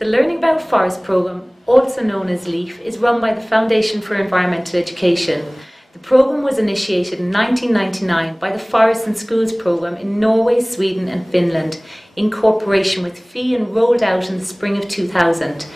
The Learning About Forest programme, also known as LEAF, is run by the Foundation for Environmental Education. The programme was initiated in 1999 by the Forests and Schools programme in Norway, Sweden and Finland in cooperation with FEE and rolled out in the spring of 2000.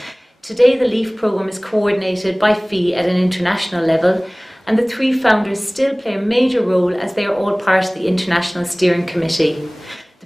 Today the LEAF programme is coordinated by FEE at an international level and the three founders still play a major role as they are all part of the International Steering Committee.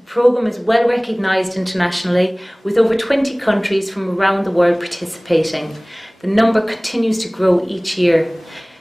The programme is well recognised internationally, with over 20 countries from around the world participating. The number continues to grow each year.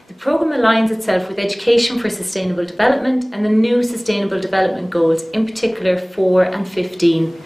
The programme aligns itself with Education for Sustainable Development and the new Sustainable Development Goals, in particular 4 and 15.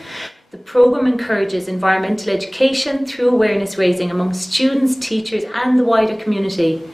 The programme encourages environmental education through awareness raising among students, teachers and the wider community.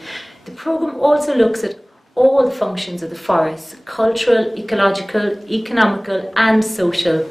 The programme also looks at all the functions of the forest cultural, ecological, economical, and social.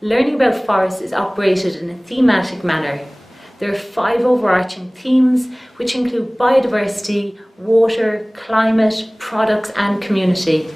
Learning about forests is operated in a thematic manner. There are five overarching themes which include biodiversity, water, climate, products, and community.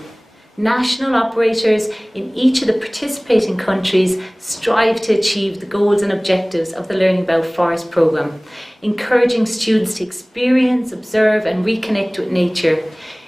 National operators in each of the participating countries strive to achieve the goals and objectives of the Learning About Forest programme, encouraging students to experience, observe, and reconnect with nature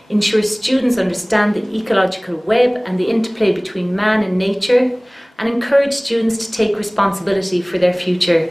ensure students understand the ecological web and the interplay between man and nature, and encourage students to take responsibility for their future.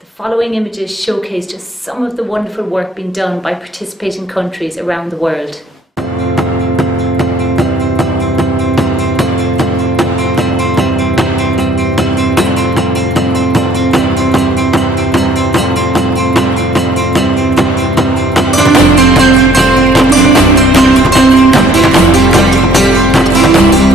The following images showcase just some of the wonderful work being done by participating countries around the world.